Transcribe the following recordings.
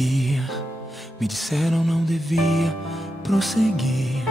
Me disseram não devia prosseguir.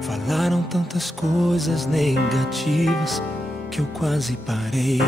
Falaram tantas coisas negativas que eu quase parei.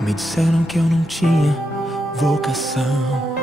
Me disseram que eu não tinha vocação.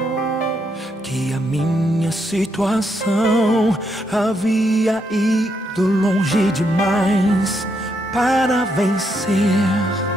Que a minha situação havia ido longe demais para vencer.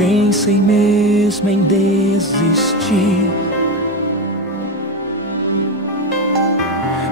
Pensei mesmo em desistir.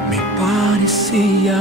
Me parecia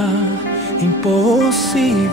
impossível.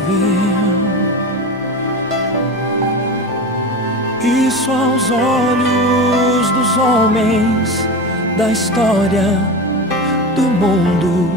Isso aos olhos dos homens da história do mundo.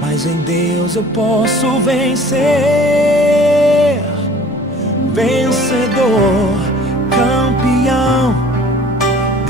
Mas em Deus eu posso vencer.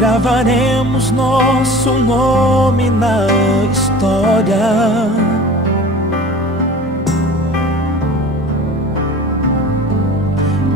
Gravaremos nosso nome na história.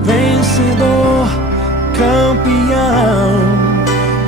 Vencedor, campeão,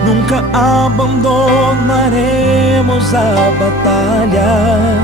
nunca abandonaremos a batalha.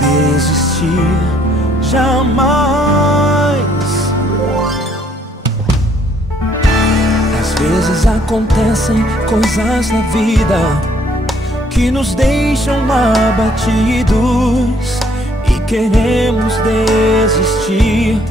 Desistir jamais. Vezes acontecem coisas na vida que nos deixam abatidos e queremos desistir.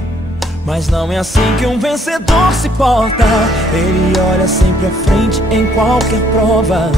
Mas não é assim que um vencedor se porta. Ele olha sempre à frente em qualquer prova.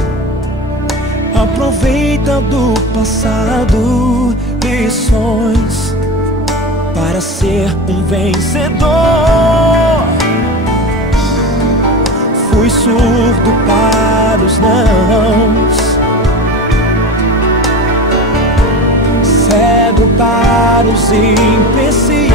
Aproveita do passado lições para ser um vencedor. Fui surdo para os nãos. Cego para os empecilhos.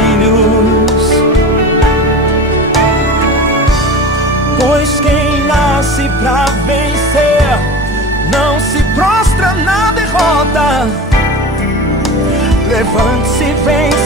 Pois quem nasce pra vencer Não se prostra na derrota. Levante-se vencedor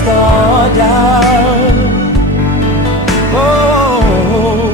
história. Oh, oh,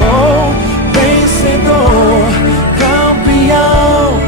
oh, vencedor, campeão,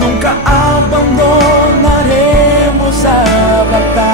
nunca abandonaremos a batalha.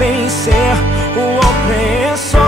Vencer o opressor.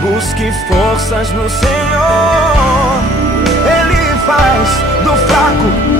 Busque forças no Senhor, Ele faz do fraco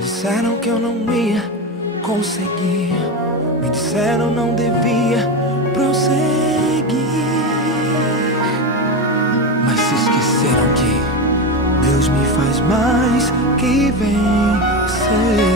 disseram que eu não ia conseguir. Me disseram não devia prosseguir. Mas se esqueceram que Deus me faz mais que vencedor.